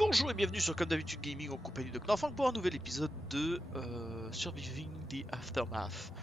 Bonjour et bienvenue sur Comme d'habitude Gaming en compagnie de Knorfang pour un nouvel épisode de euh, Surviving the Aftermath.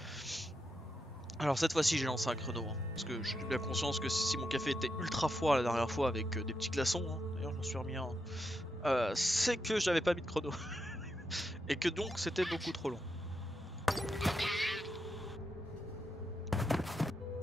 Alors cette fois-ci j'ai lancé un chrono, hein, parce que j'ai bien conscience que si mon café était ultra froid la dernière fois avec euh, des petits glaçons, hein, d'ailleurs je m'en suis remis un, euh, c'est que j'avais pas mis de chrono. et que donc c'était beaucoup trop long.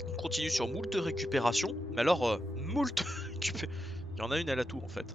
On continue sur moult récupération, mais alors moult récupération. Il y en a une à la tour en fait.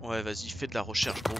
Ouais, vas-y, fais de la recherche, gros.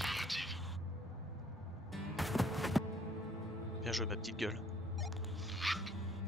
Bien joué, ma petite gueule.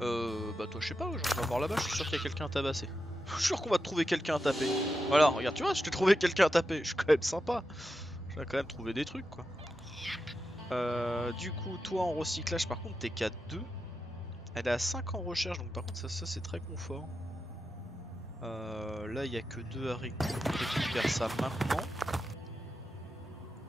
Euh, bah toi, je sais pas, j'en vais voir là-bas, je suis sûr qu'il y a quelqu'un à tabasser. Je suis sûr qu'on va trouver quelqu'un à taper. Voilà, regarde, tu vois, je t'ai trouvé quelqu'un à taper. Je suis quand même sympa. J'ai quand même trouvé des trucs, quoi. Euh, du coup, toi en recyclage, par contre, t'es qu'à 2. Elle est à 5 en recherche, donc par contre, ça c'est très confort. Euh, là, il n'y a que 2 à récupérer ça maintenant.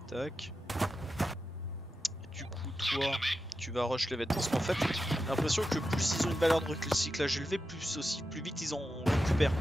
Tac. Du coup, toi, tu vas rush les vêtements. Parce qu'en fait, j'ai l'impression que plus ils ont une valeur de recyclage élevée, plus aussi, plus vite ils en récupèrent.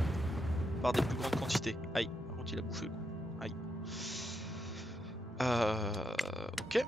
Par des plus grandes quantités. Aïe, par contre, il a bouffé. Aïe. Euh, ok.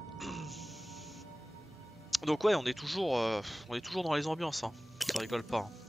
Donc ouais, on est toujours, euh, on est toujours dans les ambiances. Hein. Ça rigole pas. Hein.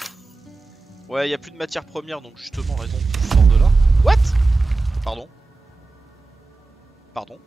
Ouais, il a plus de matière première, donc justement, raison de sort de là. What? Pardon. Pardon.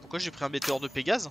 Pourquoi j'ai pris un météore de Pégase?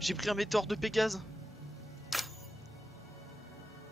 J'ai pris un météore de Pégase.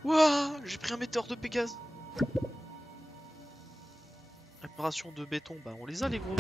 Wouah J'ai pris un météore de Pégase. Réparation de béton, bah on les a les gros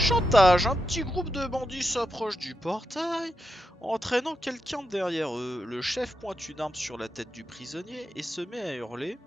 Chantage, un petit groupe de bandits s'approche du portail, entraînant quelqu'un derrière eux. Le chef pointe une arme sur la tête du prisonnier et se met à hurler.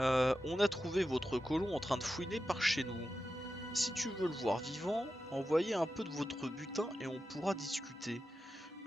Euh, on a trouvé votre colon en train de fouiner par chez nous. Si tu veux le voir vivant, envoyez un peu de votre butin et on pourra discuter.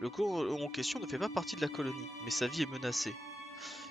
Le colon en question ne fait pas partie de la colonie, mais sa vie est menacée.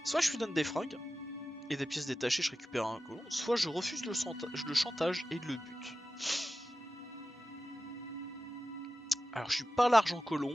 Soit je lui donne des fringues, et des pièces détachées, je récupère un colon, soit je refuse le, chantage et le but. Alors je suis pas large en colon,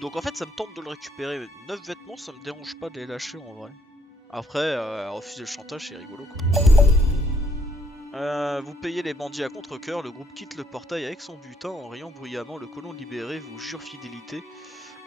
donc en fait ça me tente de le récupérer. 9 vêtements, ça me dérange pas de les lâcher en vrai. Après, euh, refuser le chantage, c'est rigolo quoi. Euh, vous payez les bandits à contre-coeur, le groupe quitte le portail avec son butin en riant bruyamment. Le colon libéré vous jure fidélité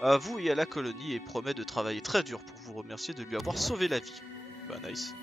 à vous et à la colonie et promet de travailler très dur pour vous remercier de lui avoir sauvé la vie. Bah nice.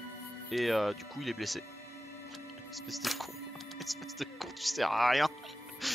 Et euh, du coup il est blessé. Espèce de con. Espèce de con, tu sers à rien.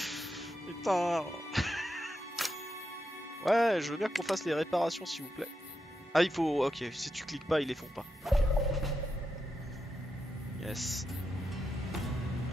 Putain. Ouais, je veux bien qu'on fasse les réparations s'il vous plaît. Ah il faut... Ok, si tu cliques pas, ils les font pas. Yes.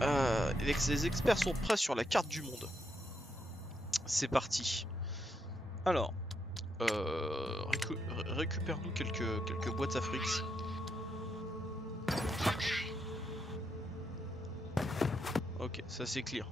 Euh, les experts sont prêts sur la carte du monde. C'est parti. Alors, euh, récupère-nous quelques, quelques boîtes à frics. Ok, ça c'est clear.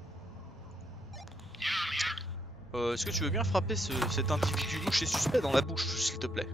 Euh, Est-ce que tu veux bien frapper ce, cet individu louche et suspect dans la bouche, s'il te plaît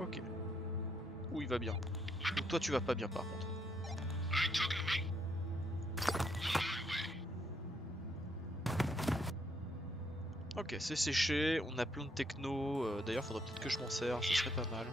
Ok. Ou il va bien. Toi tu vas pas bien par contre. C'est séché, on a plein de techno, euh, d'ailleurs faudrait peut-être que je m'en sers, ça serait pas mal.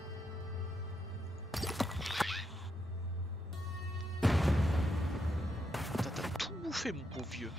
T'as tout bouffé mon pauvre vieux.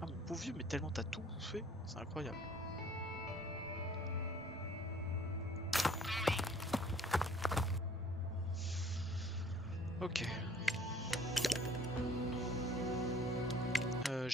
Ah mon pauvre vieux, mais tellement t'as tout bouffé, c'est incroyable.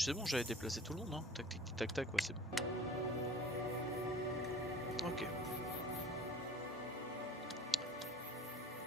C'est bon, j'avais déplacé tout le monde, hein. Tac, tac, tac, tac, ouais, c'est bon. Ok.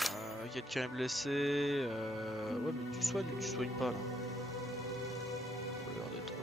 Euh, a est blessé. Euh... Ouais, mais tu soignes ou tu soignes pas là? L'air d'être.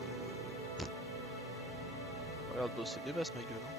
Euh... l'air de bosser des basses, ma gueule. Hein.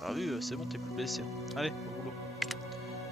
Alors, vu, euh, c'est bon, t'es plus blessé. Allez, au boulot.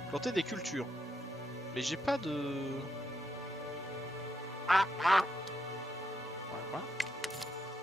Planter des cultures. Mais j'ai pas de...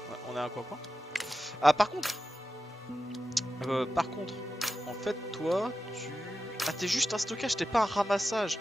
Ouais, on a un quoi quoi Ah par contre euh, Par contre, en fait toi, tu... Ah, t'es juste un stockage, t'es pas un ramassage.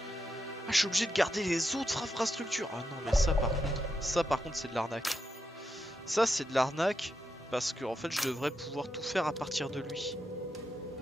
Ah, je suis obligé de garder les autres infrastructures. Ah non, mais ça par contre, ça par contre, c'est de l'arnaque. Ça, c'est de l'arnaque parce que en fait, je devrais pouvoir tout faire à partir de lui.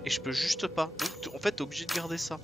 Et je peux juste pas. Donc, en fait, t'es obligé de garder ça.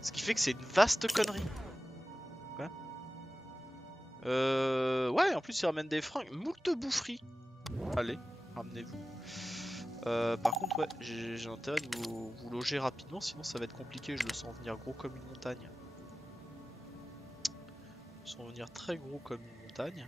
Ce qui fait que c'est une vaste connerie. Quoi Euh... Ouais, en plus, il ramène des fringues. Moult boufferie. Allez, ramenez-vous. Euh, par contre, ouais, j'ai intérêt de vous, vous, loger rapidement, sinon ça va être compliqué. Je le sens venir gros comme une montagne. Je le sens venir très gros comme une montagne.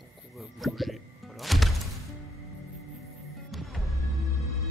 Donc on va vous loger. Voilà.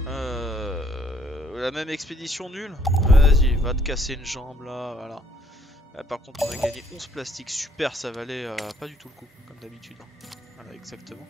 Euh, la même expédition nulle Vas-y, va te casser une jambe là, voilà. Là, par contre, on a gagné 11 plastiques. Super, ça valait euh, pas du tout le coup, comme d'habitude. Voilà, exactement.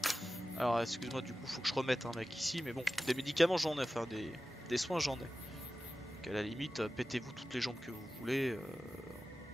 Alors, excuse-moi, du coup, faut que je remette un mec ici. Mais bon, des médicaments, j'en ai. Enfin, des, des soins, j'en ai. Donc, à la limite, euh, pétez-vous toutes les jambes que vous voulez. euh,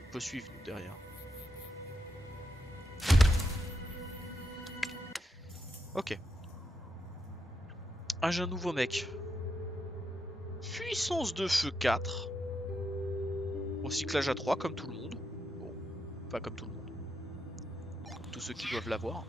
on peut suivre, nous, derrière. Ok. Ah, j'ai un nouveau mec. Puissance de feu 4. Recyclage à 3 comme tout le monde. Bon, pas comme tout le monde. Comme tous ceux qui doivent l'avoir.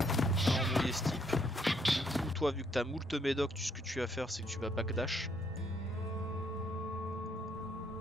Envoyer ce type. Coup, toi, vu que t'as moult médoc, ce que tu vas faire, c'est que tu vas backdash.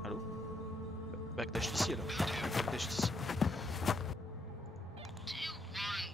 Allô? Backdash ici alors. Backdash ici.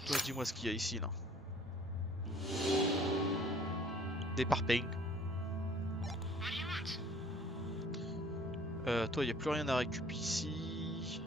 Toi, dis-moi ce qu'il y a ici là. Départ ping. Euh, toi, il a plus rien à récupérer ici.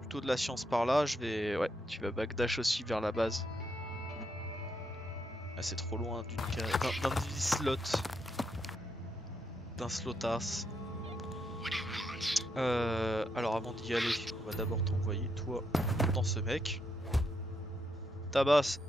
Plutôt de la science par là. Je vais. Ouais, tu vas backdash aussi vers la base. Ah, c'est trop loin d'une d'un slot. D'un slotas. Euh, alors, avant d'y aller, on va d'abord t'envoyer toi dans ce mec. Tabasse.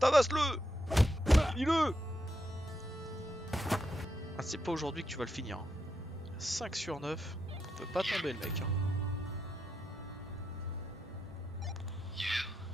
Tabasse-le Finis-le Ah, c'est pas aujourd'hui que tu vas le finir. hein. 5 sur 9. On peut pas tomber le mec. hein.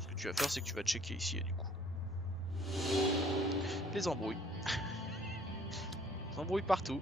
Ce que tu vas faire, c'est que tu vas checker ici, du coup. Les embrouilles. Les embrouilles partout.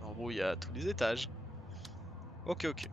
Les embrouilles à tous les étages. Ok, ok.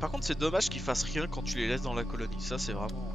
Par contre, c'est dommage qu'ils fassent rien quand tu les laisses dans la colonie. Ça, c'est vraiment.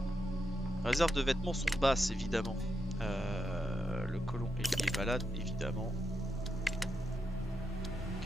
Les réserves de vêtements sont basses, évidemment. Euh, le colon est malade, évidemment.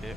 Ok.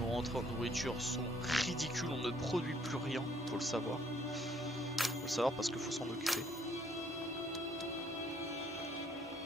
Nos rentrées en nourriture sont ridicules, on ne produit plus rien, faut le savoir. Faut le savoir parce qu'il faut s'en occuper.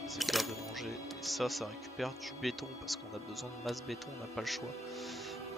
C'est faire de manger. Et ça, ça récupère du béton parce qu'on a besoin de masse béton, on n'a pas le choix.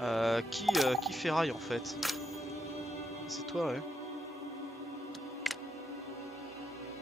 Euh, qui, euh, qui ferraille en fait? C'est toi, ouais.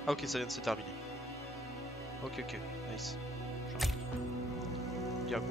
Ah ok, ça vient de se terminer. Ok, ok, nice.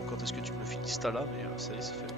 Quand est-ce que tu me le finis ça là, mais euh, ça y est, c'est fait.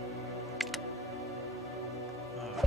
Euh.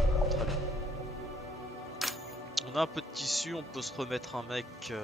On a un peu de tissu, on peut se remettre un mec. euh,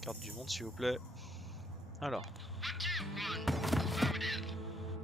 Carte du monde, s'il vous plaît. Alors.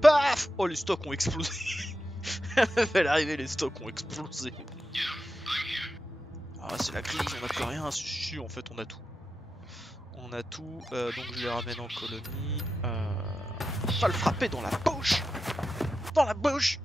Paf Oh, les stocks ont explosé. Elle est arrivée, les stocks ont explosé. Ah, c'est la crise, on a plus rien. Si, en fait, on a tout. On a tout, euh, donc je les ramène en colonie. Euh... Pas le frapper dans la bouche Dans la bouche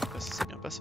Ah, ça s'est bien passé.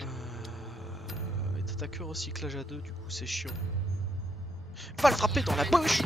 Euh... Et t'as que recyclage à deux, du coup c'est chiant. Va le frapper dans la bouche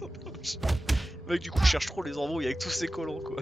Le Mec du coup cherche trop les embrouilles avec tous ces colons quoi.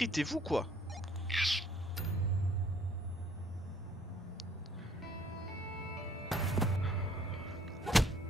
Fritez-vous quoi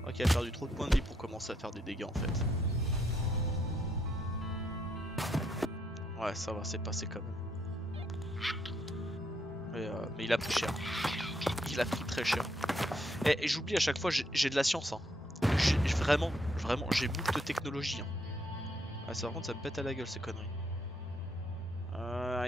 Ok, a perdu trop de points de vie pour commencer à faire des dégâts en fait. Ouais, ça va, c'est passé quand même. Mais, euh, mais il a pris cher. Il a pris très cher. Et, j'oublie à chaque fois, j'ai de la science. Hein. Vraiment, vraiment, j'ai beaucoup de technologie. Hein. Ah, ça, par contre, ça me pète à la gueule ces conneries.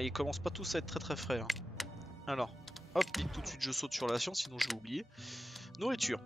Ils commencent pas tous à être très très frais. hein. Alors, hop, tout de suite je saute sur la science, sinon je vais oublier. Nourriture.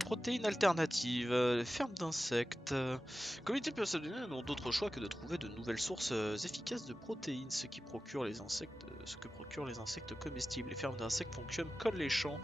protéines alternatives, euh, ferme d'insectes. Euh, Communauté personnelle n'ont d'autre choix que de trouver de nouvelles sources euh, efficaces de protéines, ce qui procure les insectes, euh, ce que procurent les insectes comestibles. Les fermes d'insectes fonctionnent comme les champs,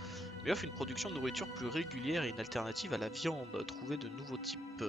mais offrent une production de nourriture plus régulière et une alternative à la viande. Trouver de nouveaux types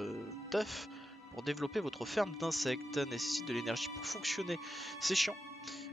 d'œufs pour développer votre ferme d'insectes nécessite de l'énergie pour fonctionner. C'est chiant.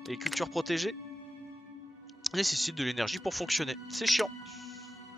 Les cultures protégées nécessitent de l'énergie pour fonctionner. C'est chiant.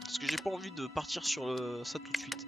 Parce que j'ai pas envie de partir sur le- ça tout de suite.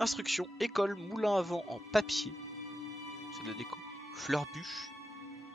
Instruction, école, moulin à vent en papier. C'est de la déco. Fleur bûche.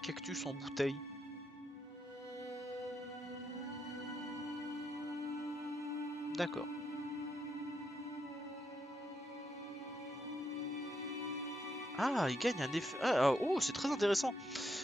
Cactus en bouteille. D'accord. Ah, il gagne un effet. Ah, ah, oh, c'est très intéressant.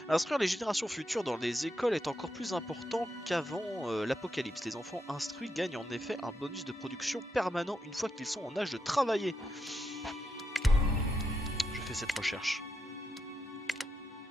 Instruire les générations futures dans les écoles est encore plus important qu'avant euh, l'apocalypse. Les enfants instruits gagnent en effet un bonus de production permanent une fois qu'ils sont en âge de travailler. Je fais cette recherche.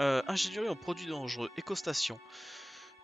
Euh, ingénierie en produits dangereux, écostation.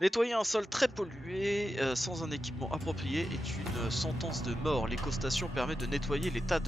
Nettoyer un sol très pollué euh, sans un équipement approprié est une sentence de mort. L'écostation permet de nettoyer l'état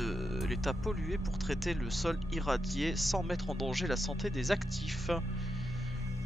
pollué pour traiter le sol irradié sans mettre en danger la santé des actifs.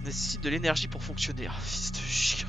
Nécessite de l'énergie pour fonctionner. Ah, fils de chien.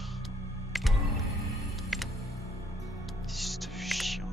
Fils de chien.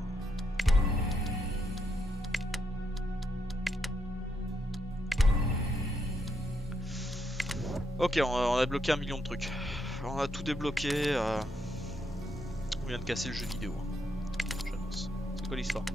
Ok, on a bloqué un million de trucs. On a tout débloqué. euh, On vient de casser le jeu vidéo. hein. J'annonce. C'est quoi l'histoire?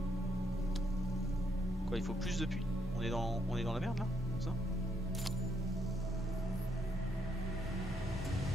Quoi, il faut plus de puits? On est, dans... la merde là?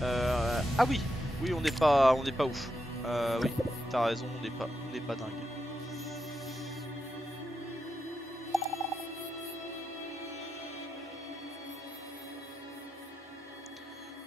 Euh, ah oui, oui, on n'est pas, on n'est pas ouf. Euh, oui, t'as raison, on n'est pas, on n'est pas dingue.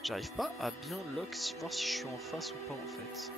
J'arrive pas à bien lock, voir si je suis en face ou pas en fait.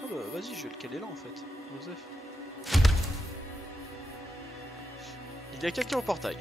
Ah bah vas-y, je vais le caler là en fait, Joseph. Il y a quelqu'un au portail.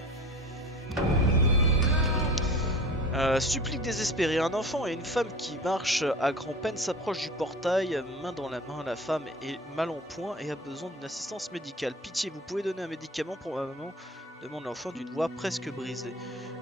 Euh, supplique désespéré. Un enfant et une femme qui marchent à grand-peine s'approchent du portail, main dans la main. La femme est mal en point et a besoin d'une assistance médicale. Pitié, vous pouvez donner un médicament pour ma maman? Demande l'enfant d'une voix presque brisée.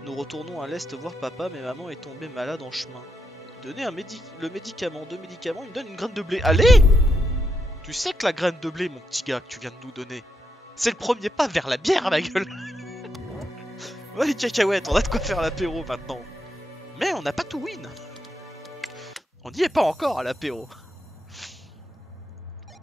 Nous retournons à l'est voir papa, mais maman est tombée malade en chemin. Donnez un médi le médicament, deux médicaments, il me donne une graine de blé. Allez Tu sais que la graine de blé, mon petit gars, que tu viens de nous donner, c'est le premier pas vers la bière, ma gueule Ouais, les cacahuètes, on a de quoi faire l'apéro maintenant. Mais on n'a pas tout win. On n'y est pas encore à l'apéro.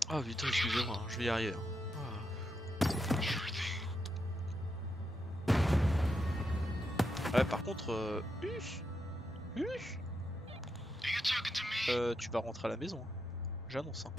Ah putain, excusez-moi, je vais y arriver. Ah. Ouais, par contre, euh... Euh, tu vas rentrer à la maison. J'annonce. Hein.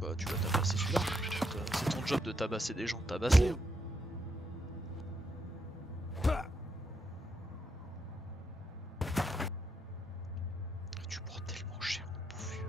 Bah, tu vas tabasser celui-là. C'est ton job de tabasser des gens, tabasser. hein. Tu prends tellement cher, mon pauvre vieux.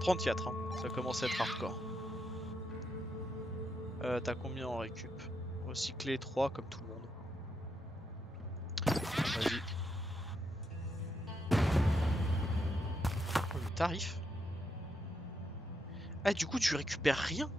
34, hein. ça commence à être hardcore. Euh, T'as combien en récup? Recycler 3 comme tout le monde. Vas-y. Oh, le tarif Ah, du coup, tu récupères rien?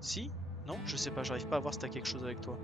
Si? Non? Je sais pas, j'arrive pas à voir si t'as quelque chose avec toi.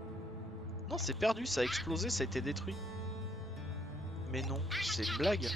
Non, c'est perdu, ça a explosé, ça a été détruit. Mais non, c'est une blague.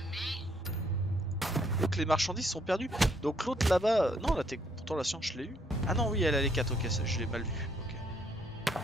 Donc les marchandises sont perdues. Donc l'autre là-bas... Non, là, pourtant la science, je l'ai eu. Ah non, oui, elle a les 4, ok, ça, je l'ai mal vu. Ok.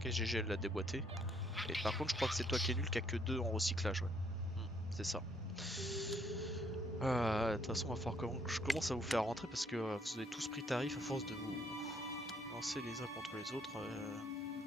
Ok, GG, elle l'a déboîté. Et par contre, je crois que c'est toi qui es nul, qui a que 2 en recyclage, ouais. Hmm, c'est ça. Euh, De toute façon, va falloir que je commence à vous faire rentrer parce que euh, vous avez tous pris tarif à force de vous lancer les uns contre les autres. euh.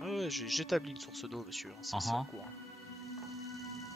Ah ouais, j'ai- j'établis une source d'eau, monsieur. hein, C'est c'est en Uh-huh. cours.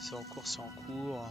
C'est en cours, c'est en cours.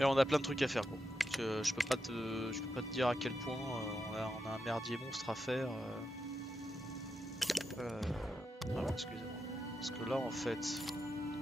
Et on a plein de trucs à faire, gros. Je, peux pas te, je peux pas te dire à quel point euh, on, a, un merdier monstre à faire. euh. Euh, ah excusez-moi. Parce que là, en fait,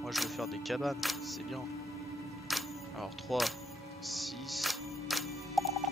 moi je veux faire des cabanes, c'est bien. Alors 3, 6,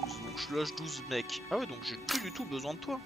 12. Donc je loge 12 mecs. Ah ouais, donc j'ai plus du tout besoin de toi.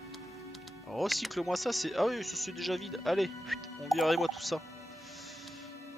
Recycle-moi ça, c'est... Ah oui, ça c'est déjà vide. Allez, on virez-moi tout ça.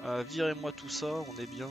Euh, virez-moi tout ça, on est bien.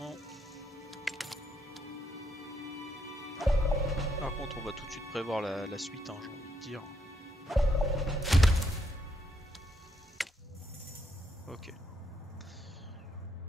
Par contre, on va tout de suite prévoir la, suite, hein, j'ai envie de dire. Ok.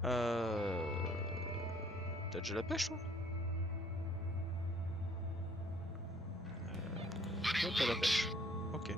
Euh... T'as déjà la pêche, toi? Euh... t'as la pêche. Ok.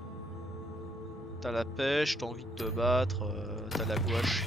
T'as la pêche, t'as envie de te battre, euh, t'as la gouache.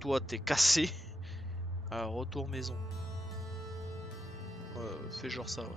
Toi, t'es cassé. Retour maison. Fais genre ça, ouais.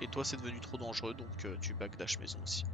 Et toi, c'est devenu trop dangereux, donc euh, tu backdash maison aussi.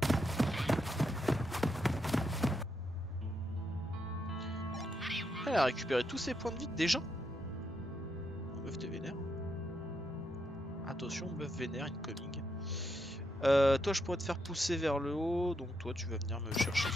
Elle a récupéré tous ses points de vie déjà Meuf, t'es vénère. Attention, meuf vénère, incoming. Euh, toi, je pourrais te faire pousser vers le haut, donc toi, tu vas venir me chercher.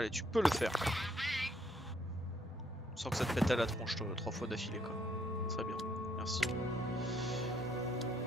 Allez, tu peux le faire. Sans que ça te pète à la tronche trois fois d'affilée, quoi. Très bien, merci.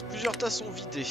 Plusieurs tasses sont vidées.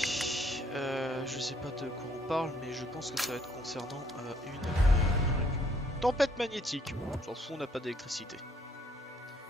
Euh, je sais pas de quoi on parle, mais je pense que ça va être concernant euh, une, tempête magnétique. On s'en fout, on n'a pas d'électricité.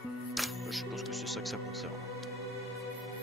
Euh, je pense que c'est ça que ça concerne.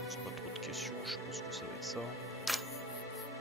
C'est pas trop de questions, je pense que ça va être ça.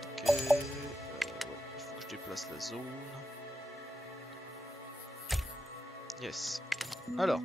Ok. Euh, il faut que je déplace la zone. Yes. Alors,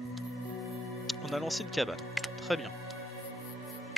on a lancé une cabane. Très bien.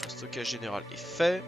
Le stockage général est fait.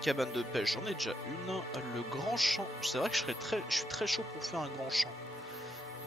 Cabane de pêche, j'en ai déjà une. Le grand champ, c'est vrai que je, serais très, je suis très chaud pour faire un grand champ.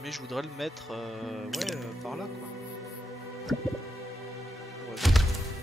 Mais je voudrais le mettre euh, ouais, euh, par là quoi.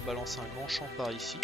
On balance un grand champ par ici.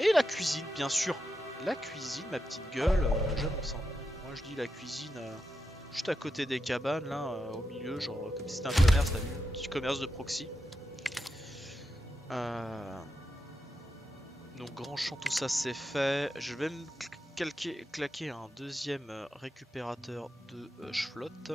Et la cuisine, bien sûr. La cuisine, ma petite gueule, euh, j'annonce. hein. Moi je dis la cuisine euh, juste à côté des cabanes, là, euh, au milieu, genre comme si c'était un commerce, vu Petit commerce de proxy. Euh, Donc grand champ, tout ça c'est fait. Je vais me calquer- claquer un deuxième euh, récupérateur de euh, flotte.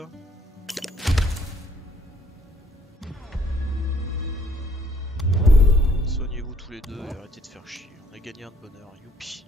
Soignez-vous tous les deux et arrêtez de faire chier. On a gagné un de bonheur, youpi.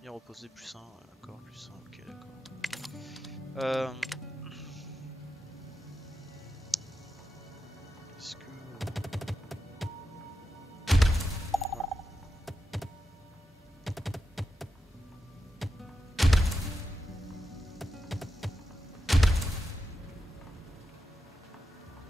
Bien reposé, plus un, ouais, d'accord, plus un, ok, d'accord. Euh... Est-ce que...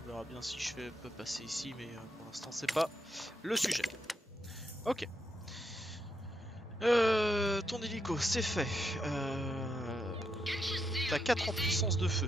On verra bien si je peux passer ici, mais euh, pour l'instant c'est pas le sujet. Ok. Euh, ton hélico, c'est fait. Euh, T'as 4 en puissance de feu.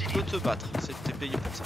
Tu peux te battre, c'est t'es payé pour ça.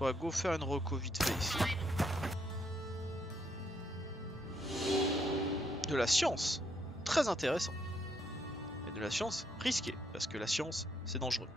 On va go faire une reco vite fait ici. De la science, très intéressant. Et de la science risquée, parce que la science, c'est dangereux.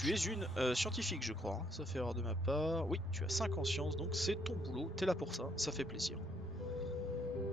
Tu es une euh, scientifique, je crois. hein. Ça fait erreur de ma part. Oui, tu as 5 en sciences, donc c'est ton boulot. T'es là pour ça, ça fait plaisir.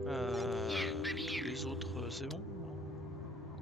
Euh, les autres, euh, c'est bon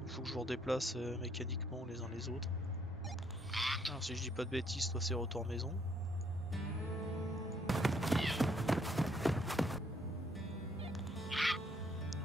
Il faut que je vous redéplace euh, mécaniquement les uns les autres. Alors, si je dis pas de bêtises, toi c'est retour maison.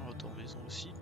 Retour maison aussi.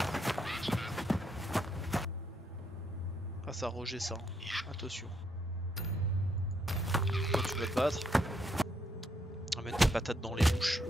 Ah, ça a ça. hein. Attention. Toi, tu te battre. On va mettre ta patate dans les bouches.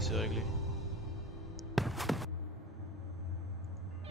C'est réglé.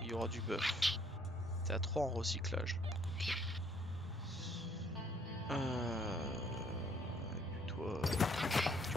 Il y aura du buff. T'es à 3 en recyclage. Euh... Toi, tu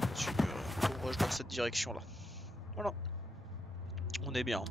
continues ton rush dans cette direction-là. Voilà. On est bien.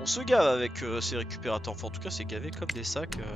On se gave avec euh, ces récupérateurs. Enfin, en tout cas, c'est gavé comme des sacs. Euh,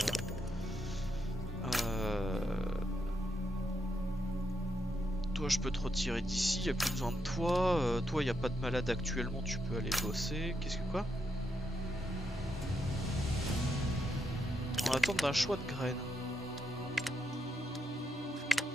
Je peux te retirer d'ici, y a plus besoin de toi. Euh, toi, y a pas de malade actuellement, tu peux aller bosser. Qu'est-ce que quoi? En attente d'un choix de graines.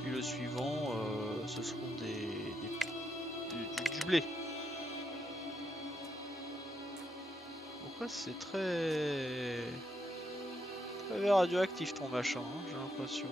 Puis le suivant, euh, ce seront des, des- du, blé. Pourquoi c'est très... Très radioactif ton machin, hein, j'ai l'impression.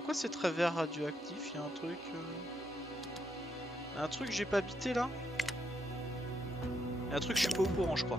Pourquoi c'est très vert radioactif? Il y a un truc... euh, Un truc j'ai pas habité là? Y a un truc je suis pas au courant je crois.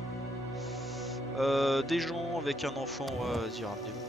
Euh, des gens avec un enfant, ouais, vas-y ramenez-vous.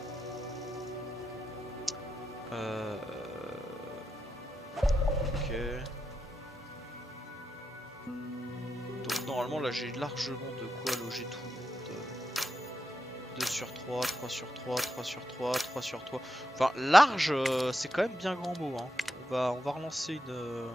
Euh... Ok. Donc normalement là j'ai largement de quoi loger tout le monde. 2 sur 3, 3 sur 3, 3 sur 3, 3 sur 3. Enfin large euh, c'est quand même bien grand mot. Hein. On, va, relancer une... euh,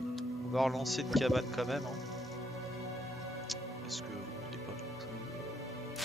On va relancer une cabane quand même. Hein. Parce que on n'est pas non plus... euh,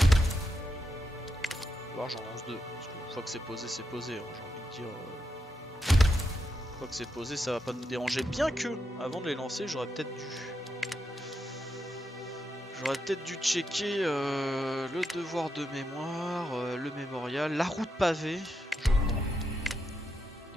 Voir j'en lance deux. Parce qu'une fois que c'est posé c'est posé. hein, J'ai envie de dire... euh, Une fois que c'est posé ça va pas nous déranger. Bien que avant de les lancer j'aurais peut-être dû... J'aurais peut-être dû checker euh, le devoir de mémoire, euh, le mémorial, la route pavée.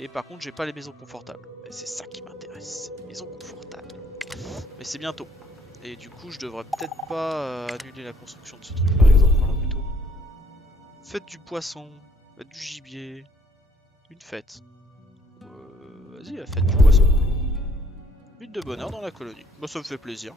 Et par contre, j'ai pas les maisons confortables. C'est ça qui m'intéresse, maisons confortables. Mais c'est bientôt. Et du coup, je devrais peut-être pas euh, annuler la construction de ce truc, par exemple, voilà, plutôt. Faites du poisson, faites du gibier, une fête. Vas-y, faites du poisson. Une de bonheur dans la colonie. Bah, ça me fait plaisir.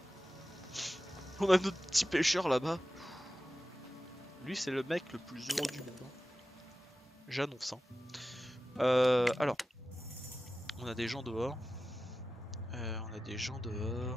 On a notre petit pêcheur là-bas. Lui, c'est le mec le plus heureux du monde. J'annonce. hein. Euh, alors, on a des gens dehors. Euh, on a des gens dehors. Euh.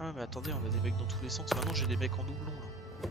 Ah, mais attendez, on a des mecs dans tous les sens. Maintenant, j'ai des mecs en doublon là.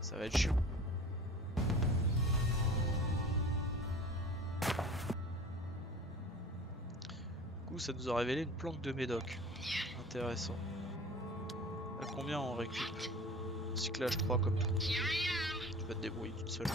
Ça va être chiant. Ça nous a révélé une planque de médoc. Intéressant. À combien on récup Cyclage 3 comme tout. Tu vas te débrouiller toute seule.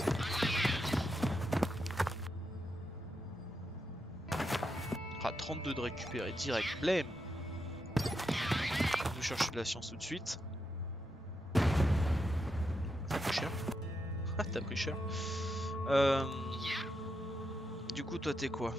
Ah, 32 de récupérer direct. Blame va chercher de la science tout de suite. T'as pris cher. Ah, t'as pris cher. Euh... Du coup, toi, t'es quoi?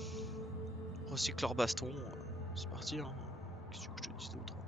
Recycleur baston, euh, c'est parti. Hein. Qu'est-ce que je te dise d'autre hein?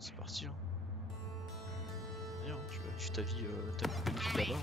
C'est parti. Hein. Tu vas ta vie, euh, ta vie là-bas.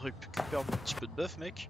Récupère un- petit peu de buff, mec.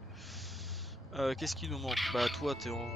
Euh, Qu'est-ce qui nous manque? Bah, toi, t'es en...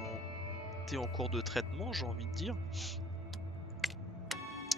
en cours de traitement, j'ai envie de dire.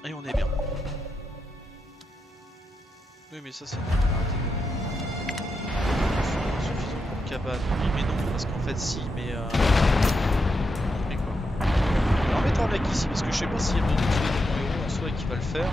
Et on est bien. Oui, mais ça, c'est. Oui, mais non, parce qu'en fait, si, mais. Euh... non, mais quoi. Alors, mettons un mec ici, parce que je sais pas s'il y a besoin de tuer héros en soi et qui va le faire.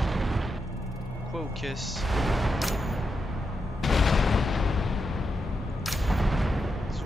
Quoi aux caisses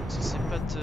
Ça, c'est pas de.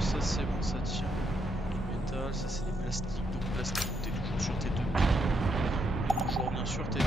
Ça, c'est bon, ça tient. Du métal, ça, c'est des plastiques. Donc, plastique, t'es toujours sur tes deux pieds. Et toujours, bien sûr, tes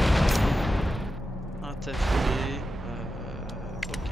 un tablier, euh, ok,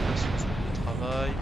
déplacement sur le travail.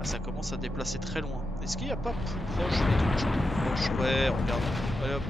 Ah, ça commence à déplacer très loin. Est-ce qu'il n'y a pas plus proche des trucs plus proches Ouais, regarde. Allez hop.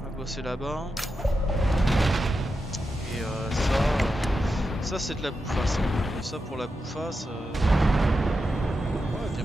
On va bosser là-bas. Et euh, ça, euh, ça c'est de la bouffasse. ça pour la bouffasse. Euh... Ouais, bien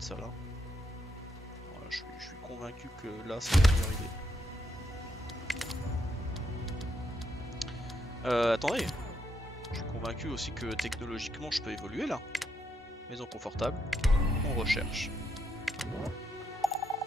ça là. Je, suis, convaincu que là, c'est la meilleure idée. Attendez. Je suis convaincu aussi que technologiquement, je peux évoluer là. Maison confortable. On recherche.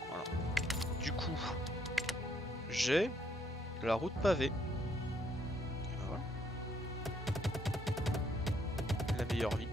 Voilà. Du coup, j'ai la route pavée. Ben la meilleure vie.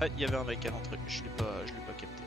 Ah, il y avait un mec à l'entrée, je l'ai pas, je l'ai pas capté.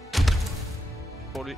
Pour lui.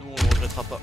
Nous, on le regrettera pas.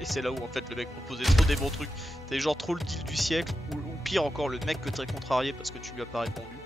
Et c'est là où en fait le mec proposait trop des bons trucs. T'avais genre trop le deal du siècle, ou, pire encore le mec que t'as contrarié parce que tu lui as pas répondu.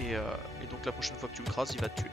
Et, euh, et donc la prochaine fois que tu le crases, il va te tuer.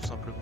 Tout simplement.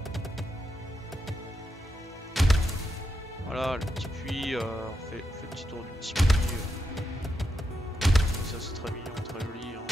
Voilà, le petit puits, euh, on, fait, on fait le petit tour du petit puits. euh. C'est très mignon, très joli. hein.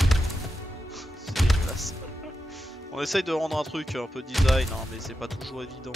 c'est dégueulasse. on essaye de rendre un truc un peu design, hein, mais c'est pas toujours évident.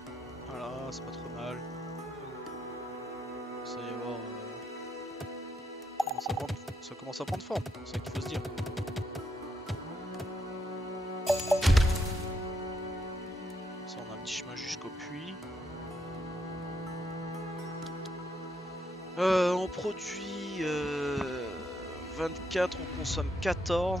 14.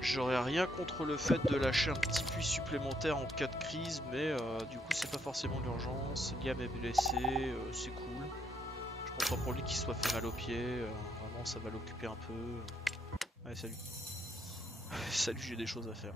J'aurais rien contre le fait de lâcher un petit puits supplémentaire en cas de crise, mais euh, du coup c'est pas forcément l'urgence. Liam est blessé, euh, c'est cool. Je content pour lui qu'il soit fait mal aux pieds, euh, vraiment ça va l'occuper un peu. Allez salut. salut j'ai des choses à faire.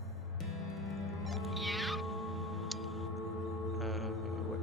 Euh, ouais.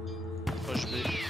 Je.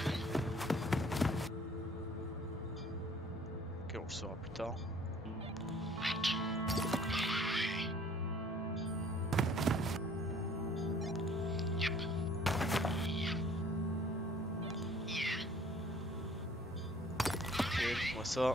Ça.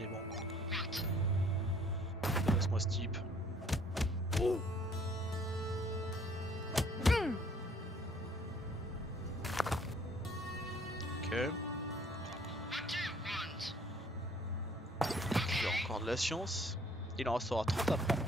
Est bon. Laisse-moi ce type. Ok. A encore de la science. Il en restera 30 à prendre.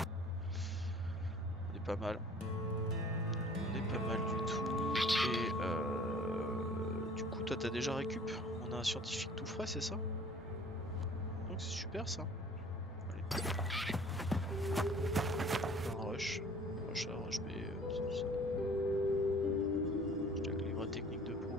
On est pas mal. On est pas mal du tout. Et euh, du coup, toi t'as déjà récup? Un scientifique tout frais, c'est ça? Donc c'est super ça. Allez. Un rush. Rush A, rush B. euh. Avec les vraies techniques de pro.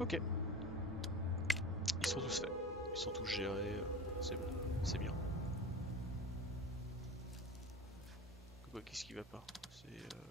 Ok. Ils sont tous faits. Ils sont tous gérés. euh, C'est bon. C'est bien. Qu'est-ce qui va pas? C'est. Euh...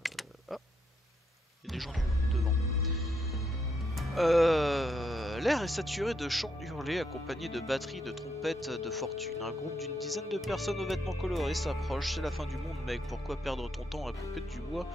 saturé de chants hurlés accompagnés de batteries de trompettes de fortune. Un groupe d'une dizaine de personnes aux vêtements colorés s'approche. C'est la fin du monde, mec. Pourquoi perdre ton temps à couper du bois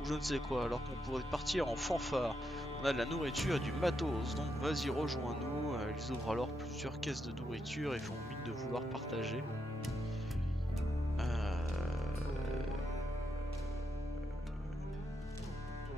ou je ne sais quoi alors qu'on pourrait partir en fanfare? On a de la nourriture et du matos, donc vas-y rejoins-nous. Euh, Ils ouvrent alors plusieurs caisses de nourriture et font mine de vouloir partager. Euh,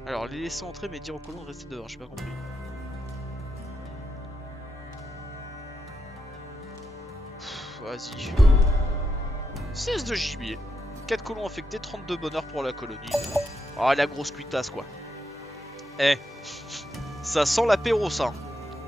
Alors les laisser entrer mais dire aux colons de rester dehors, j'ai pas compris. Vas-y. 16 de gibier. 4 colons infectés, 32 bonheurs pour la colonie. Ah la grosse cuitasse quoi. Eh. Ça sent l'apéro ça.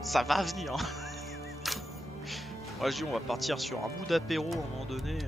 Ça va venir. Vas-y on va partir sur un bout d'apéro à un moment donné.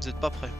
Vous êtes pas prêts.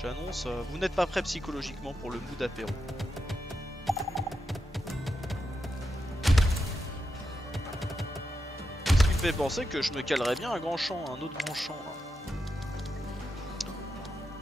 J'annonce, euh, vous n'êtes pas prêts psychologiquement pour le mood apéro. Fait penser que je me calerais bien un grand champ, un autre grand champ.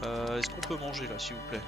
Euh, Est-ce qu'on peut manger là, s'il vous plaît?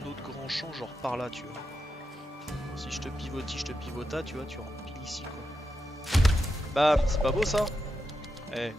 Un autre grand champ, genre par là, tu vois. Si je te pivotis, je te pivota, tu vois, tu rentres ici, quoi. Bam, c'est pas beau ça? Eh.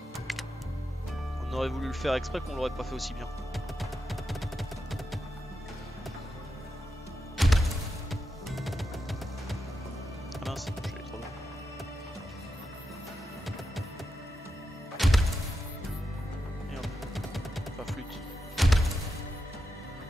On aurait voulu le faire exprès qu'on l'aurait pas fait aussi bien.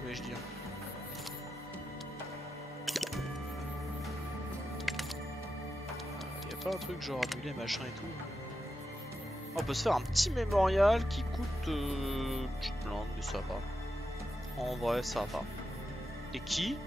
voulais-je. Y a pas un truc genre amulet, machin et tout. On peut se faire un petit mémorial qui coûte euh, une petite blinde, mais ça va. En vrai, ça va. Et qui?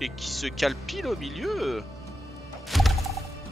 Et qui se cale pile au milieu?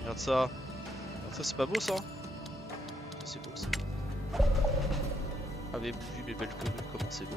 Regarde ça. Regarde ça, c'est pas beau ça C'est beau ça. Avez-vous vu mes belles communes Comment c'est beau?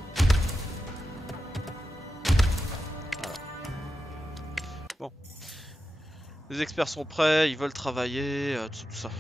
Les experts sont prêts, ils veulent travailler, euh, tout, tout ça.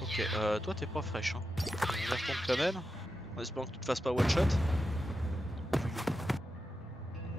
Ok, euh, toi t'es pas fraîche hein. On va retourner quand même. En espérant que tu te fasses pas one shot.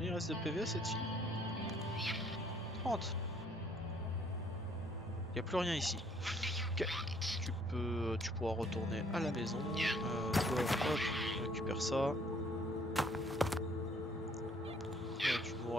Il reste de PV à cette fille 30 Il a plus rien ici. Ok. Tu peux. Tu pourras retourner à la maison. Euh, hop, récupère ça.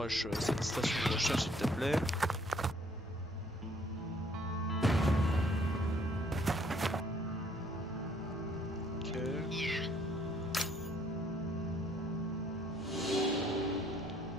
Euh, cette station de recherche s'il te plaît.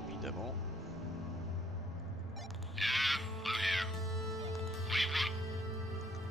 Évidemment.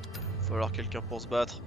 Il va falloir quelqu'un pour se battre.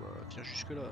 Bah, viens jusque là,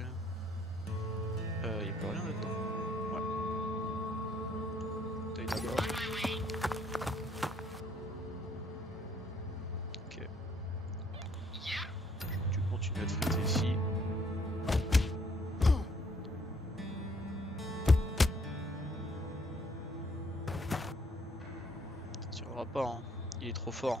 hein. Il est trop fort.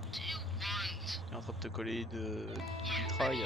Il est en train de te coller de mitraille.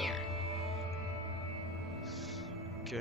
Ok.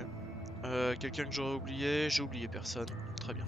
Euh, Quelqu'un que j'aurais oublié? J'ai oublié personne. Très bien.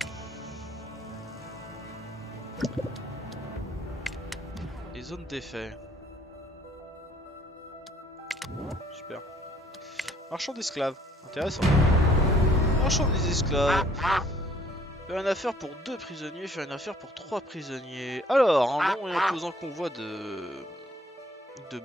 Les zones d'effet. Super. Marchand d'esclaves. Intéressant. Marchand des esclaves. Faire une affaire pour deux prisonniers, faire une affaire pour trois prisonniers. Alors, un long et imposant convoi de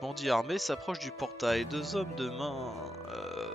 bandits armés s'approche du portail. Deux hommes de main euh,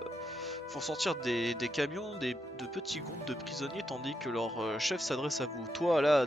font sortir des, des camions des, de petits groupes de prisonniers tandis que leur euh, chef s'adresse à vous. Toi, là,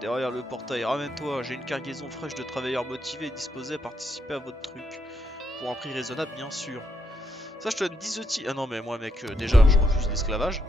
derrière le portail, ramène-toi. J'ai une cargaison fraîche de travailleurs motivés et disposés à participer à votre truc. Pour un prix raisonnable, bien sûr. Ça, je te donne 10 outils. Ah non, mais moi, mec, euh, déjà, je refuse l'esclavage.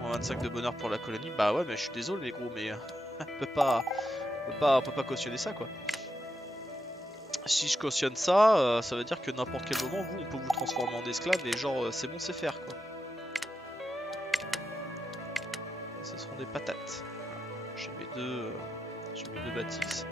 Moins 25 de bonheur pour la colonie. Bah ouais, mais je suis désolé, mais gros, mais... on peut pas... On peut pas, on peut pas cautionner ça, quoi. Si je cautionne ça, euh, ça veut dire que n'importe quel moment, vous, on peut vous transformer en esclave et genre, euh, c'est bon, c'est faire, quoi. Ce seront des patates. J'ai mes deux... euh, J'ai mes deux bâtisses.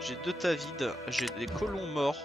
J'ai deux tavides. J'ai des colons morts.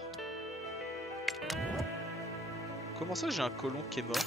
Comment ça, j'ai un colon qui est mort?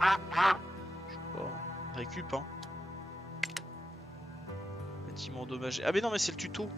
Je sais pas. Récup, hein. Bâtiment endommagé. Ah mais non, mais c'est le tuto.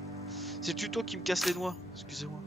C'est le tuto qui me casse les noix. Excusez-moi.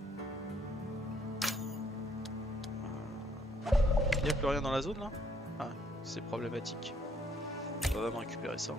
Il a plus rien dans la zone là? Ah, c'est problématique. On va me récupérer ça.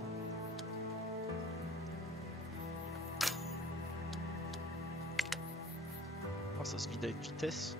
Ah, ça se vide à vitesse.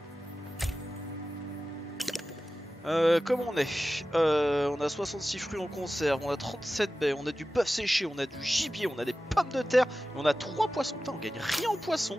Euh, comment on est euh, On a 66 fruits en conserve, on a 37 baies, on a du bœuf séché, on a du gibier, on a des pommes de terre, et on a 3 poissons. Putain, on gagne rien en poisson.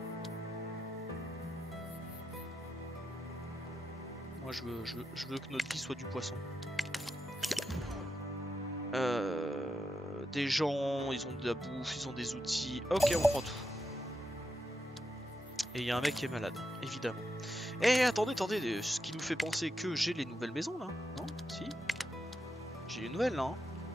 Moi, je veux, que notre vie soit du poisson. Euh, des gens, ils ont de la bouffe, ils ont des outils. Ok, on prend tout. Et il y a un mec qui est malade, évidemment. Eh, attendez, attendez, ce qui nous fait penser que j'ai les nouvelles maisons là, non? Si J'ai les nouvelles là, hein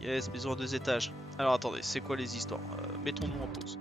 Yes, maison à deux étages. Alors attendez, c'est quoi les histoires? Euh, Mettons-nous en pause.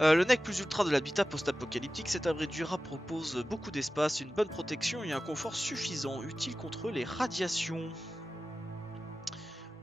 Euh, le nec plus ultra de l'habitat post-apocalyptique, cet abri durable propose beaucoup d'espace, une bonne protection et un confort suffisant, utile contre les radiations.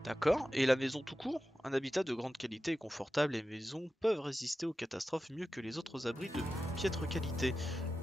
D'accord, et la maison tout court Un habitat de grande qualité et confortable, les maisons peuvent résister aux catastrophes mieux que les autres abris de piètre qualité.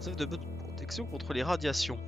Elles de bonnes protections contre les radiations.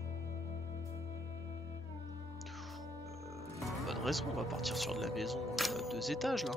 Euh, bonne raison, on va partir sur de la maison à deux étages là.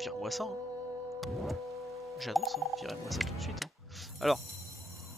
Vire-moi ça. Hein. J'annonce, hein. virez-moi ça tout de suite. hein. Alors,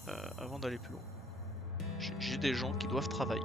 euh, avant d'aller plus loin. J'ai des gens qui doivent travailler.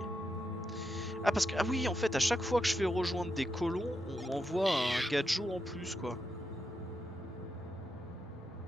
Ah parce que ah oui en fait à chaque fois que je fais rejoindre des colons on m'envoie un gadget en plus quoi.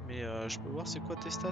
Mais euh, je peux voir c'est quoi tes stats?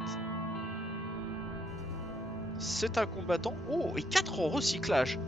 C'est un combattant. Oh et 4 en recyclage.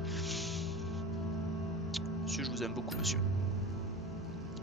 Monsieur je vous aime beaucoup monsieur.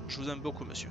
Je vous aime beaucoup monsieur.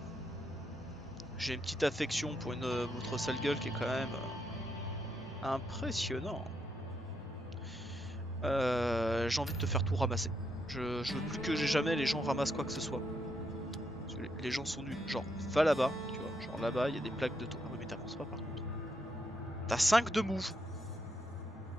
J'ai une petite affection pour une, euh, votre sale gueule qui est quand même euh, impressionnant. Euh, j'ai envie de te faire tout ramasser. Je, veux plus que j'ai jamais les gens ramassent quoi que ce soit. les, gens sont nuls. Genre, va là-bas, tu vois. Genre là-bas, il y a des plaques de toi. Ah mais t'avances pas par contre. T'as 5 de move.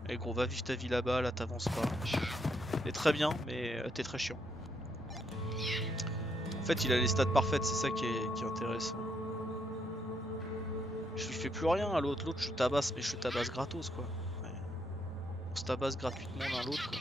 Et gros, va vivre ta vie là-bas, là, t'avances pas. T'es très bien, mais t'es très chiant. En fait, il a les stats parfaites, c'est ça qui est, qui est intéressant. Je lui fais plus rien à l'autre. L'autre, je tabasse, mais je tabasse gratos quoi. On se tabasse gratuitement l'un l'autre quoi.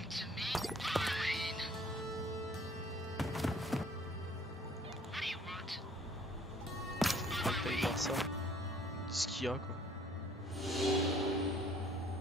Je vais voir ça. Ce qu'il y a quoi.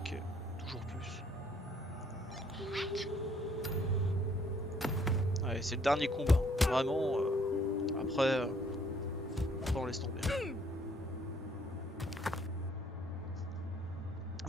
Ok, toujours plus. Allez, c'est le dernier combat. Vraiment, euh, après, euh, on laisse tomber.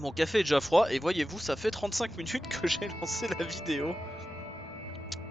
Mon café est déjà froid et voyez-vous, ça fait 35 minutes que j'ai lancé la vidéo.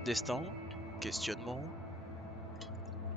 Destin, questionnement,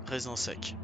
raisin sec.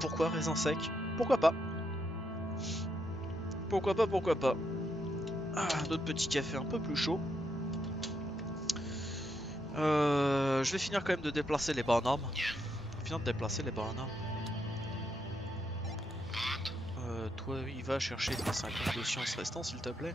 Pourquoi raisin sec? Pourquoi pas? Pourquoi pas, pourquoi pas? Ah, D'autres petits cafés un peu plus chauds. Euh, je vais finir quand même de déplacer les bonhommes. Finir de déplacer les bonhommes. Euh, toi, il va chercher tes 50 de science restants, s'il te plaît.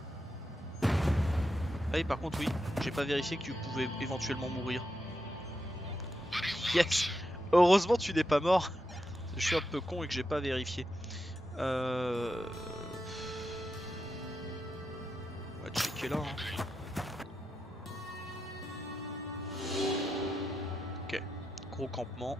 Ah par contre, oui, j'ai pas vérifié que tu pouvais éventuellement mourir. Yes Heureusement, tu n'es pas mort. Je suis un peu con et que j'ai pas vérifié. Euh... On va checker là. Hein. Ok, gros campement.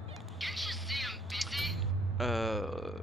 Euh,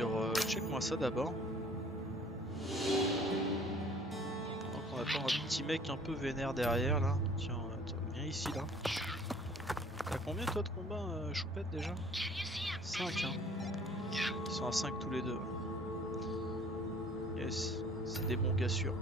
euh, check-moi ça d'abord. On attend un petit mec un peu vénère derrière là. Tiens, viens ici là. T'as combien toi de combats, euh, choupette déjà? 5 hein. Ils sont à 5 tous les deux. Yes, c'est des bons gars sûrs.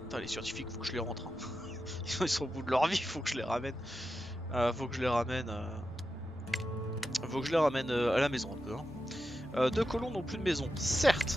Putain, les scientifiques, faut que je les rentre. Hein. Ils sont au bout de leur vie, faut que je les ramène. Euh, faut que je les ramène. Euh... Faut que je les ramène euh, à la maison un peu. Hein. Euh, deux colons n'ont plus de maison, certes.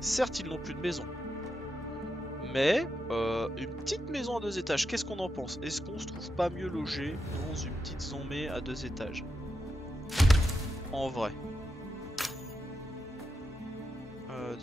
Certes, ils n'ont plus de maison. Mais, euh, une petite maison à deux étages, qu'est-ce qu'on en pense? Est-ce qu'on se trouve pas mieux logé dans une petite zombie à deux étages? En vrai.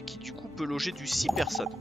qui du coup peut loger du 6 personnes.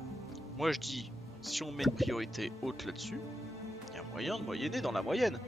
Moi je dis, si on met une priorité haute là-dessus, il y a moyen de moyenner dans la moyenne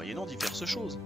moyennant diverses choses.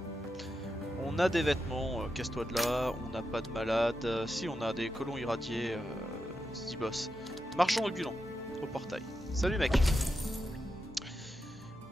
On a des vêtements, euh, casse-toi de là, on n'a pas de malade, euh, si on a des colons irradiés, euh, boss. Marchand ambulant, au portail. Salut mec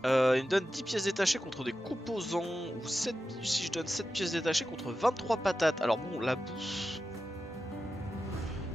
euh, Il me donne 10 pièces détachées contre des composants, ou 7, si je donne 7 pièces détachées contre 23 patates. Alors bon, la bouffe...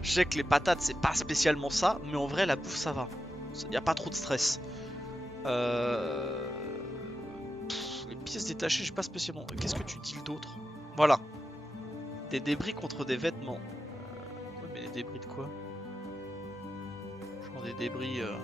Je sais que les patates c'est pas spécialement ça, mais en vrai la bouffe ça va. Il n'y a pas trop de stress. Euh pièces détachées, j'ai pas spécialement. Qu'est-ce que tu dis d'autre Voilà. Des débris contre des vêtements. Euh, mais des débris de quoi Genre des débris. Euh...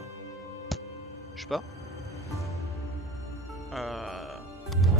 Je sais pas. Euh...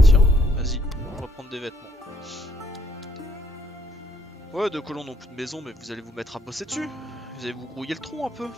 Tiens, vas-y, on va prendre des vêtements. Ouais, deux colons n'ont plus de maison, mais vous allez vous mettre à bosser dessus. Vous allez vous grouiller le tronc un peu.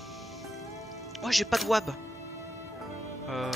Ouais, j'ai pas de wab. Euh...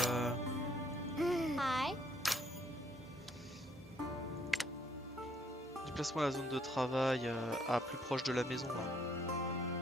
La zone de travail euh, à plus proche de la maison.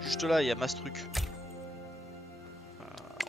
Juste là, il y a Mastruc. Euh,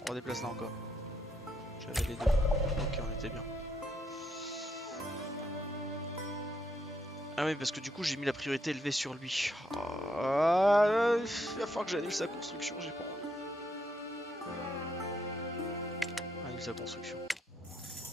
on déplace là encore. J'avais les deux. Ok, on était bien. Ah oui, parce que du coup, j'ai mis la priorité élevée sur lui. Ah, il va falloir que j'annule sa construction, j'ai pas envie. Annule sa construction.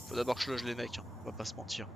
Faut d'abord que je loge les mecs, hein. on va pas se mentir.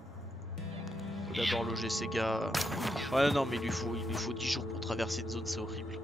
D'abord loger ces gars. Ouais non mais il lui faut il lui faut 10 jours pour traverser une zone, c'est horrible.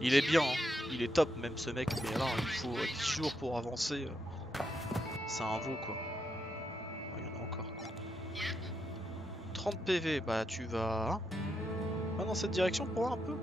Il est bien, hein. il est top même ce mec, mais là il faut 10 jours pour avancer. C'est un veau quoi. Ouais, Il y en a encore. 30 PV, bah tu vas... Va dans cette direction pour voir un peu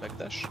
Backdash.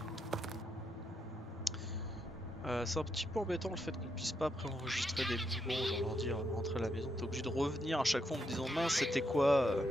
Euh, c'est un petit peu embêtant le fait qu'on puisse pas après enregistrer des mouvements, genre leur dire rentrer à la maison. T'es obligé de revenir à chaque fois en me disant mince c'était quoi euh,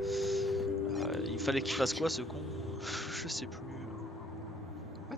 euh, Il fallait qu'il fasse quoi ce con Je sais plus. What?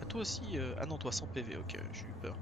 Ah toi aussi euh, Ah non toi 100 PV, ok j'ai eu peur.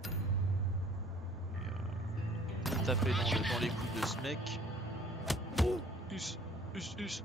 Et, euh, taper dans, dans les couilles de ce mec. Oh Us Us Us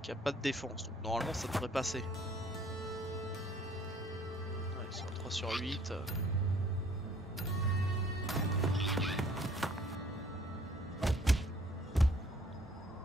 Qui a pas de défense, donc normalement ça devrait passer. 3 sur 8. euh.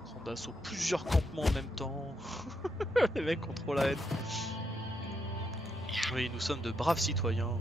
Prendre d'assaut plusieurs campements en même temps. Les mecs ont trop la haine. Oui, nous sommes de braves citoyens.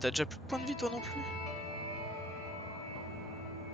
T'as déjà plus de points de vie toi non plus?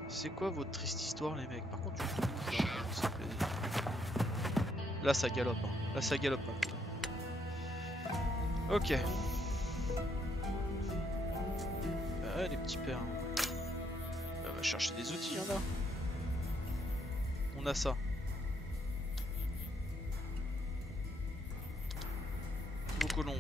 C'est quoi votre triste histoire les mecs? Par contre tu hein, plaisir. Là ça galope, hein. là ça galope. hein. Ok. Ah les petits pères. Bah, on va chercher des outils hein, là. On a ça.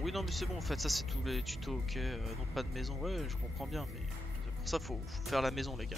Oui non mais c'est bon en fait ça c'est tous les tutos ok. euh, non pas de maison ouais je comprends bien mais pour ça faut, faire la maison les gars.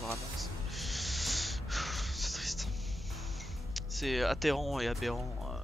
Vraiment c'est triste. C'est atterrant et aberrant. euh,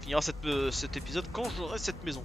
Finira euh, cet épisode quand j'aurai cette maison.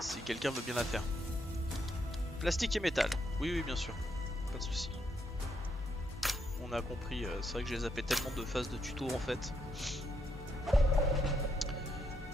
Si quelqu'un veut bien la faire. Plastique et métal. Oui, oui, bien sûr. Pas de soucis. On a compris. euh, c'est vrai que j'ai zappé tellement de phases de tuto en fait.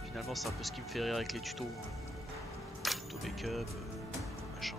Finalement, c'est un peu ce qui me fait rire avec les tutos. hein. Tuto make-up, euh, machin.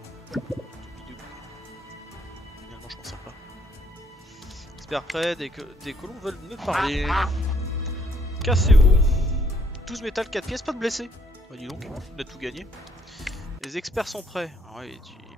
Finalement, je m'en sers pas. J'espère prêt, des, des colons veulent me parler. Cassez-vous. 12 métal, 4 pièces, pas de blessés. Bah dis donc, on a tout gagné. Les experts sont prêts. Ah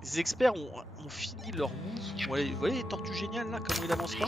les experts ont, ont fini leur move. Vous voyez les tortues géniales là, comment il avance pas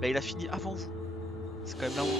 Bah il a fini avant vous. C'est quand même la honte.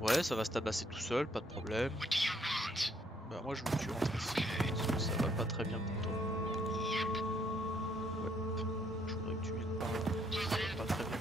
Ouais, ça va se tabasser tout seul, pas de problème. Bah moi je veux que tu rentres ici, parce que ça va pas très bien pour toi. Ouais. Je voudrais que tu viennes par. Ça va pas très bien.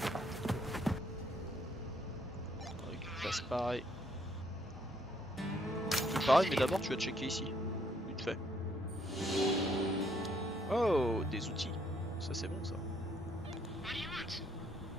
Que tu fasses pareil. Fais pareil, mais d'abord tu vas checker ici. Oh, des outils. Ça c'est bon ça.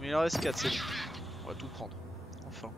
Mais il en reste 4, c'est bon. On va tout prendre. Enfin.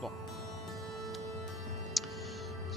Bon.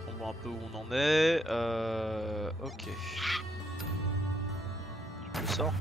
Qu'on voit un peu où on en est? Euh... Ok. Le sors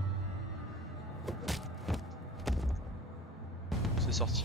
C'est sorti.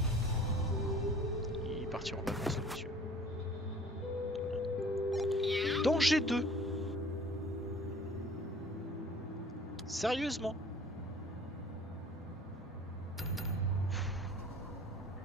Il est parti en vacances, monsieur. Danger 2 Sérieusement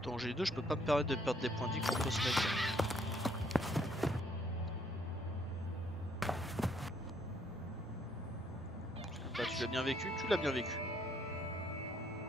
Danger 2, je peux pas me permettre de perdre des points de vie contre ce mec. Bah, tu l'as bien vécu Tu l'as bien vécu.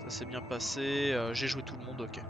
Ça s'est bien passé, euh, j'ai joué tout le monde, ok.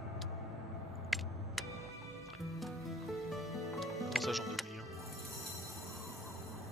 Comment ça j'en oublie un?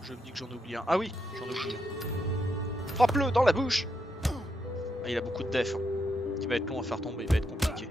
Je me dis que j'en oublie un. Ah oui, j'en oublie un. Frappe-le dans la bouche Ah, Il a beaucoup de def. hein. Il va être long à faire tomber, il va être compliqué.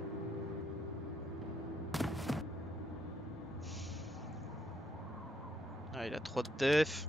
Ah, il a 3 de def.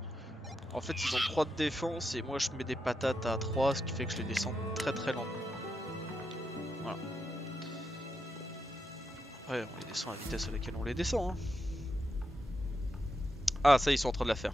En fait, ils ont 3 de défense et moi je mets des patates à 3, ce qui fait que je les descends très très lentement. Voilà. On les descend à la vitesse à laquelle on les descend. hein. Ah, ça, ils sont en train de la faire.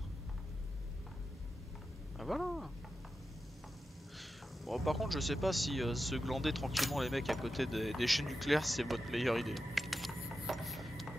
par contre, je sais pas si euh, se glander tranquillement les mecs à côté des déchets nucléaires, c'est votre meilleure idée.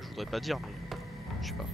Je voudrais pas dire, mais je sais pas.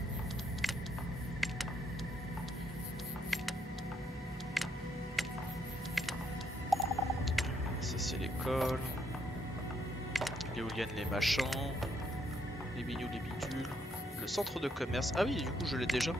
Ça, c'est l'école. L'éolienne, les machins. Les bignous, les bitules. Le centre de commerce. Ah oui, du coup, je l'ai déjà.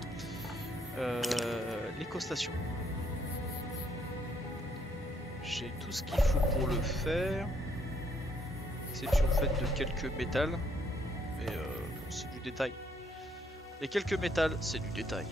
Euh, L'éco-station. J'ai tout ce qu'il faut pour le faire. Exception faite de quelques métals. Mais euh, c'est du détail. Les quelques métals, c'est du détail.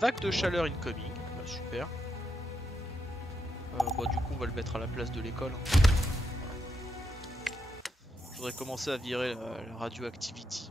Vague de chaleur incoming. Bah, super. Euh, bah, du coup, on va le mettre à la place de l'école. hein. Je voudrais commencer à virer la, la radioactivity.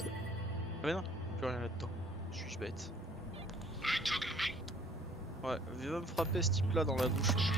Ah mais non, plus rien là-dedans. Suis-je bête Ouais, il va me frapper ce type là dans la bouche.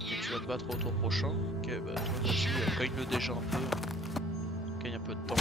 Tu vas te battre au tour prochain. Ok, bah toi aussi, euh, gagne-le déjà un peu. Gagne un peu de temps.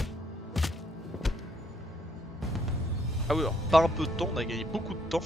Ah oui, alors pas un peu de temps, on a gagné beaucoup de temps.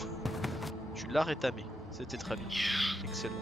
Tu l'as rétamé, c'était très bien. Excellent.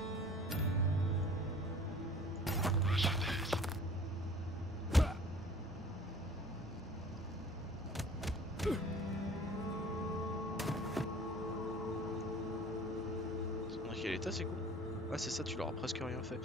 Presque rien fait.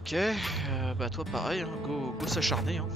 Ok, euh, bah toi pareil, hein, go, go s'acharner. Hein.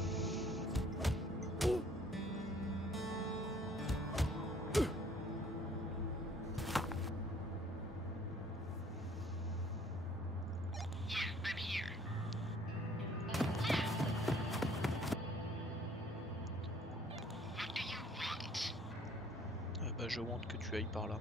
Euh, bah je want que tu ailles par là.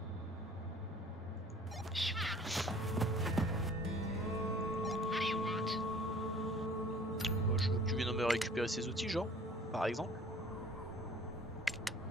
Par exemple.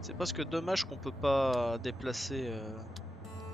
C'est parce que dommage qu'on peut pas déplacer. euh,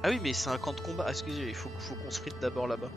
Ah oui, mais c'est un camp de combat. Ah, excusez, il faut, faut qu'on se frite d'abord là-bas.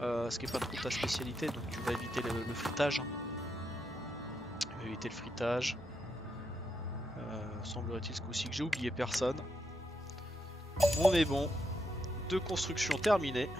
Euh, ce qui est pas trop ta spécialité, donc tu vas éviter le, le fritage. hein. Éviter le fritage. Euh, Semblerait-il ce coup-ci que j'ai oublié personne. On est bon. Deux constructions terminées.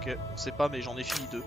Ok, on sait pas, mais j'en ai fini deux.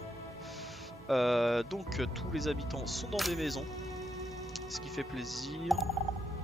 Euh, donc tous les habitants sont dans des maisons, ce qui fait plaisir.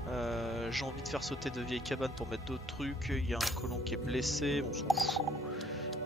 Euh, J'ai envie de faire sauter de vieilles cabanes pour mettre d'autres trucs. Il y a un colon qui est blessé, on s'en fout.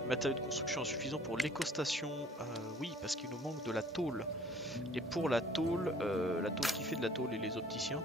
Matériel de construction insuffisant pour l'éco-station. Euh, oui, parce qu'il nous manque de la tôle. Et pour la tôle, la tôle qui fait de la tôle et les opticiens.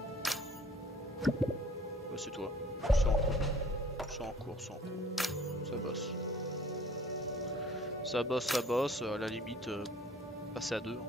Bah, c'est toi. C'est en cours. C'est en cours, c'est en cours. Ça bosse. Ça bosse, ça bosse. À la limite, passer à deux.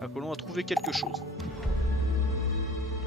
Un colon a trouvé quelque chose.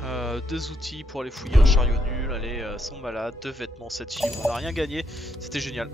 Euh, deux outils pour aller fouiller un chariot nul, allez, euh, sont malades, deux vêtements, sept filles, on n'a rien gagné, c'était génial.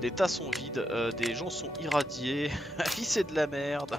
Les tas sont vides, euh, des gens sont irradiés, vie c'est de la merde.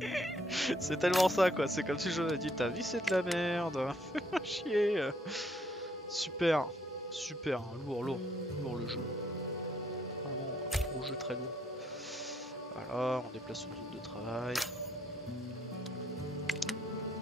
c'est tellement ça quoi, c'est comme si je dit ta vie c'est de la merde, fais-moi chier. Super, super, lourd, lourd, lourd le jeu. Vraiment, gros jeu très lourd. Voilà, on déplace une zone de travail.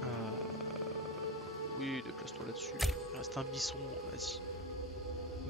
Euh, Oui, déplace-toi là-dessus. Il reste un bisson, vas-y.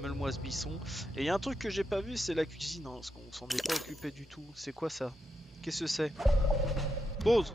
Meule-moi ce bisson. Et il y a un truc que j'ai pas vu, c'est la cuisine, hein, parce qu'on s'en est pas occupé du tout. C'est quoi ça? Qu'est-ce que c'est? Pause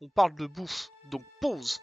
On parle de bouffe, donc pause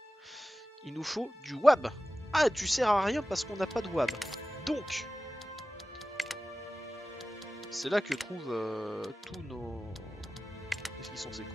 Il nous faut du wab Ah, tu sers à rien parce qu'on n'a pas de wab. Donc C'est là que trouvent euh, tous nos... Qu'est-ce qu'ils sont ces cons?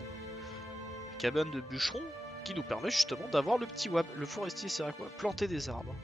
La cabane de bûcheron qui nous permet justement d'avoir le petit wab. Le forestier sert à quoi? Planter des arbres.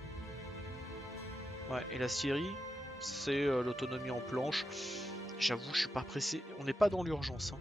Ouais, et la scierie, c'est euh, l'autonomie en planche. J'avoue, je suis pas pressé. On n'est pas dans l'urgence. hein.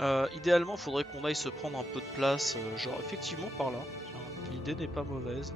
Euh, idéalement, faudrait qu'on aille se prendre un peu de place, euh, genre effectivement par là. L'idée n'est pas mauvaise.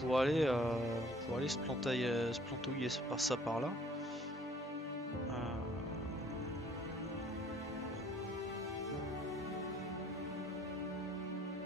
Pour aller, euh, pour aller se, plantailler, se plantouiller par ça par là. Euh,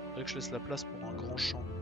Faudrait que je laisse la place pour un grand champ. Euh.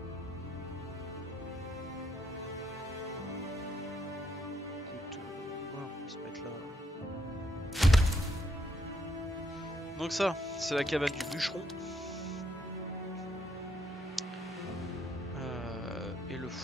Donc ça, c'est la cabane du bûcheron.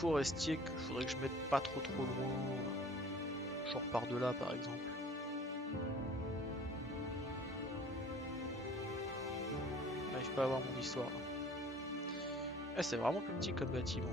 Forestier qu'il faudrait que je mette pas trop trop loin. Genre par delà par exemple. J'arrive pas à voir mon histoire. là. Eh, c'est vraiment plus petit comme bâtiment.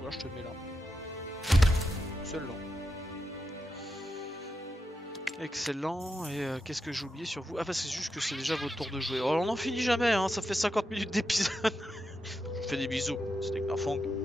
Voilà, je te mets là. Seul là. Excellent, et euh, qu'est-ce que j'ai oublié sur vous? Ah bah c'est juste que c'est déjà votre tour de jouer. Oh on n'en finit jamais, hein, ça fait 50 minutes d'épisode. je fais des bisous, c'était Gnarfang, euh,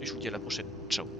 et je vous dis à la prochaine. Ciao